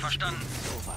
Verstanden.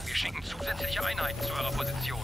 Wir schicken zusätzliche Einheiten zu eurer Position.